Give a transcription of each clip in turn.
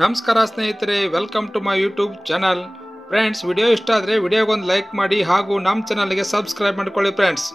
ನಮಸ್ಕಾರ ಸ್ನೇಹಿತರೆ welcome to my YouTube channel friends video ಇಷ್ಟ ಆದರೆ ವಿಡಿಯೋಗೊಂದು ಲೈಕ್ ಮಾಡಿ ಹಾಗೂ ನಮ್ಮ ಚಾನಲ್ಗೆ ಸಬ್ಸ್ಕ್ರೈಬ್ ಮಾಡ್ಕೊಳ್ಳಿ ಫ್ರೆಂಡ್ಸ್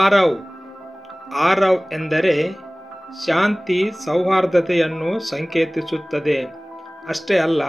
ಆರವ್. ಆರವ್ ಎಂದರೆ ಶಾಂತಿ ಸೌಹಾರ್ದತೆಯನ್ನು ಸಂಕೇತಿಸುತ್ತದೆ. ಅಷ್ಟೇ ಅಲ್ಲ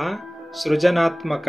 ಸೃಜನಾತ್ಮಕ,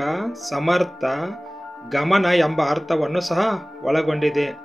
ಸಮರ್ಥ, ಗಮನ ಎಂಬ ಅರ್ಥವನ್ನು ಸಹ ಒಳಗೊಂಡಿದೆ.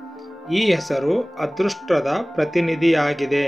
ಈ ಹೆಸರು ಅದೃಷ್ಟದ ಪ್ರತಿನಿಧಿಯಾಗಿದೆ.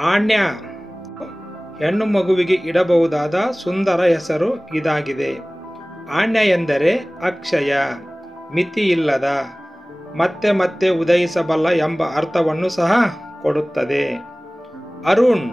ಆಣ್ಯ ಹೆಣ್ಣು ಮಗುವಿಗೆ ಇಡಬಹುದಾದ ಸುಂದರ ಹೆಸರು ಇದಾಗಿದೆ. ಆಣ್ಯ ಎಂದರೆ ಅಕ್ಷಯ, ಮಿತಿ ಇಲ್ಲದ, ಮತ್ತೆ ಮತ್ತೆ ಉದಯಿಸಬಲ್ಲ ಎಂಬ ಅರ್ಥವನ್ನು ಸಹ ಕೊಡುತ್ತದೆ. ಅರುಣ್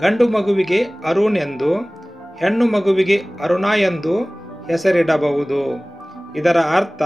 ಗಂಡು ಮಗುವಿಗೆ ಅರುಣ್ ಎಂದು ಹೆಣ್ಣು ಮಗುವಿಗೆ ಅರುಣ ಎಂದು ಹೆಸರಿಡಬಹುದು. ಇದರ ಅರ್ಥ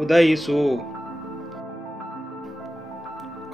ಉದಯಿಸು.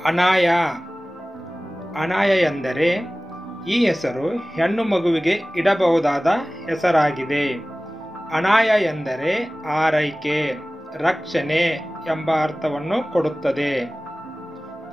ಅನಾಯ. ಅನಾಯ ಎಂದರೆ ಈ ಹೆಸರು ಹೆಣ್ಣು ಮಗುವಿಗೆ ಇಡಬಹುದಾದ ಹೆಸರಾಗಿದೆ. ಅನಾಯ ಎಂದರೆ ಆರೈಕೆ, ರಕ್ಷಣೆ ಎಂಬ ಅರ್ಥವನ್ನು ಕೊಡುತ್ತದೆ.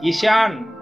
ಇಶಾನ್.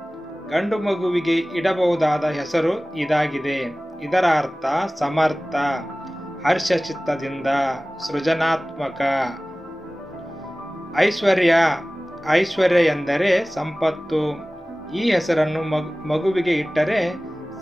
ಗಂಡು ಮಗುವಿಗೆ ಇಡಬಹುದಾದ ಹೆಸರು ಇದಾಗಿದೆ. ಇದರ ಅರ್ಥ ಸಮರ್ಥ, ಹರ್ಷಚಿತ್ತದಿಂದ, ಸೃಜನಾತ್ಮಕ. ಐಶ್ವರ್ಯ ಐಶ್ವರ್ಯ ಎಂದರೆ ಸಂಪತ್ತು. ಈ ಹೆಸರನ್ನು ಮಗು, ಮಗುವಿಗೆ ಇಟ್ಟರೆ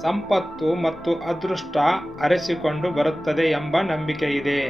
ಸಂಪತ್ತು ಮತ್ತು ಅದೃಷ್ಟ ಅರಸಿಕೊಂಡು ಬರುತ್ತದೆ ಎಂಬ ನಂಬಿಕೆ ಇದೆ.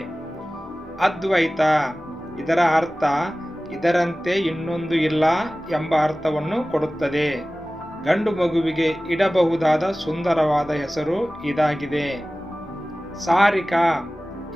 ಅದ್ವೈತ, ಇದರ ಅರ್ಥ ಇದರಂತೆ ಇನ್ನೊಂದು ಇಲ್ಲ ಎಂಬ ಅರ್ಥವನ್ನು ಕೊಡುತ್ತದೆ. ಗಂಡು ಮಗುವಿಗೆ ಇಡಬಹುದಾದ ಸುಂದರವಾದ ಹೆಸರು ಇದಾಗಿದೆ. ಸಾರಿಕಾ,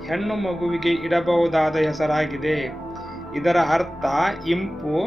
ಹೆಣ್ಣು ಮಗುವಿಗೆ ಇಡಬಹುದಾದ ಹೆಸರಾಗಿದೆ. ಇದರ ಅರ್ಥ ಇಂಪು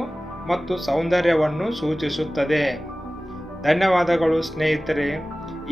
ಮತ್ತು ಸೌಂದರ್ಯವನ್ನು ಸೂಚಿಸುತ್ತದೆ. ಧನ್ಯವಾದಗಳು ಸ್ನೇಹಿತರೆ.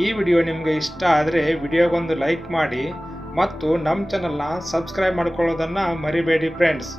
ಈ ವಿಡಿಯೋ ನಿಮಗೆ ಇಷ್ಟ ಆದರೆ ವಿಡಿಯೋಗೊಂದು ಲೈಕ್ ಮಾಡಿ ಮತ್ತು ನಮ್ಮ ಚಾನಲ್ನ ಸಬ್ಸ್ಕ್ರೈಬ್ ಮಾಡ್ಕೊಳ್ಳೋದನ್ನು ಮರಿಬೇಡಿ ಫ್ರೆಂಡ್ಸ್.